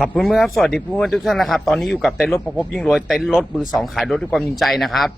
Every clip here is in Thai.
ขอบคุณเพื่อนครับ สวัสดีเพื่อนทุกท่านนะครับ ตอนนี้อยู่กับเต็นท์รถประพบยิ่งรวย เต็นท์รถมือสองขายรถด้วยความจริงใจนะครับ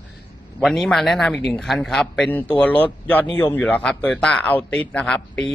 วันนี้มาแนะนำอีกหนึ่งคันครับ เป็นตัวรถยอดนิยมอยู่แล้วครับ Toyota Altis นะครับ ปี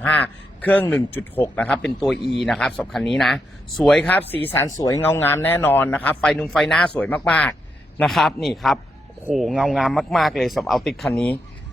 2015 เครื่อง 1.6 นะครับ เป็นตัว E นะครับสำหรับคันนี้นะ สวยครับ สีสันสวยเงางามแน่นอนนะครับ ไฟนุ่มไฟหน้าสวยมากๆนะครับ นี่ครับโอ้โหเงางามมาก ๆ เลยสำหรับ Altis คันนี้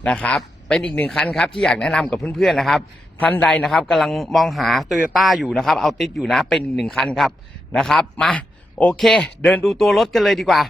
นะครับ เป็นอีกหนึ่งคันครับที่อยากแนะนำกับเพื่อนๆนะครับท่านใดนะครับกำลังมองหาโตโยต้าอยู่นะครับเอาติดอยู่นะเป็นหนึ่งคันครับนะครับมาโอเค เดินดูตัวรถกันเลยดีกว่า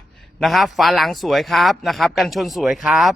นะครับฝาหลังสวยครับนะครับ กันชนสวยครับ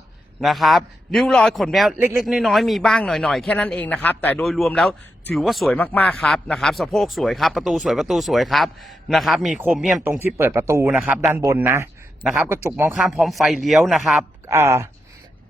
นะครับริ้วรอยขนแมวเล็ก ๆ น้อยๆมีบ้างหน่อยๆแค่นั้นเองนะครับ แต่โดยรวมแล้วถือว่าสวยมากๆครับนะครับสะโพกสวยครับประตูสวยประตูสวยครับนะครับ มีโครเมียมตรงที่เปิดประตูนะครับ ด้านบนนะนะครับกระจกมองข้ามพร้อมไฟเลี้ยวนะครับอ่า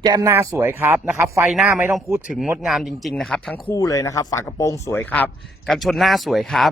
แก้มหน้าสวยครับนะครับ ไฟหน้าไม่ต้องพูดถึงงดงามจริง ๆ นะครับ ทั้งคู่เลยนะครับ ฝากระโปรงสวยครับ กันชนหน้าสวยครับ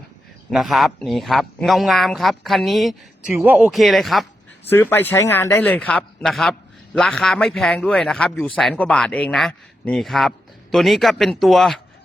นะครับ นี่ครับเงางามครับคันนี้ถือว่าโอเคเลยครับ ซื้อไปใช้งานได้เลยครับนะครับ ราคาไม่แพงด้วยนะครับ อยู่แสนกว่าบาทเองนะ นี่ครับ ตัวนี้ก็เป็นตัว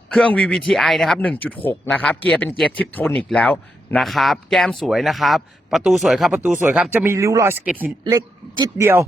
เครื่อง VVTi นะครับ 1.6 นะครับ เกียร์เป็นเกียร์ทิปโทนิกแล้วนะครับ แก้มสวยนะครับ ประตูสวยครับ ประตูสวยครับ จะมีริ้วรอยสเก็ตหินเล็ก จิดเดียว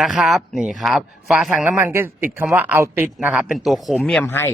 นะครับนี่ครับฝาถังน้ำมันก็ติดคำว่าเอาติดนะครับ เป็นตัวโครเมียมให้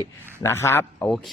นะครับโอเค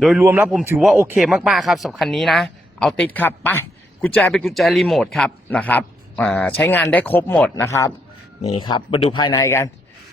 โดยรวมแล้วผมถือว่าโอเคมากๆครับสำหรับคันนี้นะ เอาติดครับไปกุญแจเป็นกุญแจรีโมทครับนะครับใช้งานได้ครบหมดนะครับนี่ครับมาดูภายในกัน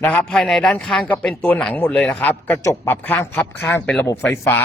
นะครับ ภายในด้านข้างก็เป็นตัวหนังหมดเลยนะครับ กระจกปรับข้างพับข้างเป็นระบบไฟฟ้า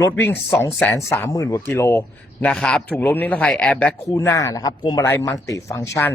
รถวิ่ง 2 3 0 0 0 0กว่ากิโลนะครับถุงลมนิรภัยแอร์แบ็กคู่หน้านะครับพวงมาลัยมัลติฟังก์ชัน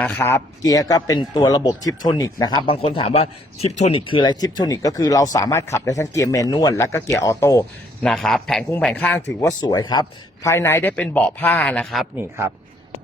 นะครับ เกียร์ก็เป็นตัวระบบทิปโทนิกนะครับ บางคนถามว่าทิปโทนิกคืออะไรทิปโทนิกก็คือเราสามารถขับได้ทั้งเกียร์แมนนวลและก็เกียร์ออโต้นะครับ แผงคุ้งแผงข้างถือว่าสวยครับ ภายในได้เป็นเบาะผ้านะครับนี่ครับ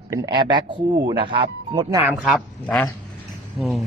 เป็นแอร์แบ็กคู่นะครับ งดงามครับนะ อืม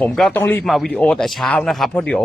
ผมก็ต้องรีบมาวิดีโอแต่เช้านะครับ เพราะเดี๋ยว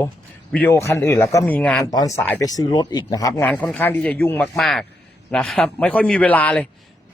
วิดีโอคันอื่น แล้วก็มีงานตอนสายไปซื้อรถอีกนะครับ งานค่อนข้างที่จะยุ่งมากๆนะครับ ไม่ค่อยมีเวลาเลย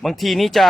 บางทีนี่จะ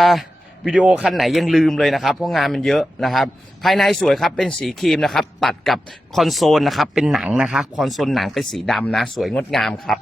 วิดีโอคันไหนยังลืมเลยนะครับ เพราะงานมันเยอะนะครับ ภายในสวยครับเป็นสีครีมนะครับ ตัดกับคอนโซลนะครับ เป็นหนังนะครับคอนโซลหนังเป็นสีดำนะ สวยงดงามครับ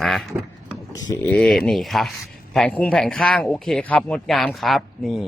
อ่าโอเคนี่ครับ แผงคุ้งแผงข้างโอเคครับ งดงามครับนี่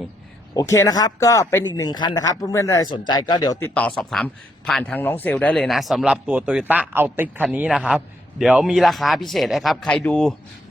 โอเคนะครับ ก็เป็นอีกหนึ่งคันนะครับ เพื่อนๆใดสนใจก็เดี๋ยวติดต่อสอบถามผ่านทางน้องเซลได้เลยนะสำหรับตัว Toyota a l t i s คันนี้นะครับเดี๋ยวมีราคาพิเศษนะครับ ใครดู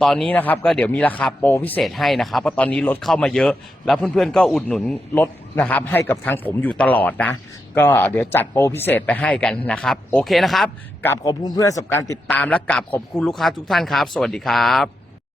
ตอนนี้นะครับ ก็เดี๋ยวมีราคาโปรพิเศษให้นะครับ เพราะตอนนี้รถเข้ามาเยอะ แล้วเพื่อนๆก็อุดหนุนรถนะครับ ให้กับทางผมอยู่ตลอดนะ ก็เดี๋ยวจัดโปรพิเศษไปให้กันนะครับ โอเคนะครับกราบขอบคุณเพื่อนๆสำหรับการติดตามและกราบขอบคุณลูกค้าทุกท่านครับ สวัสดีครับ